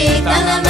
Americana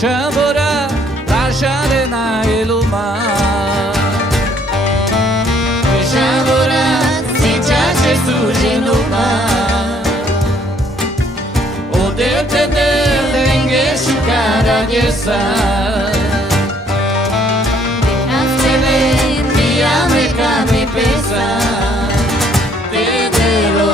chambora taja de na eluma chambora Jesus de no mar. O de tender ninguém chucar guessar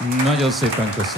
No, yo sé cuántos.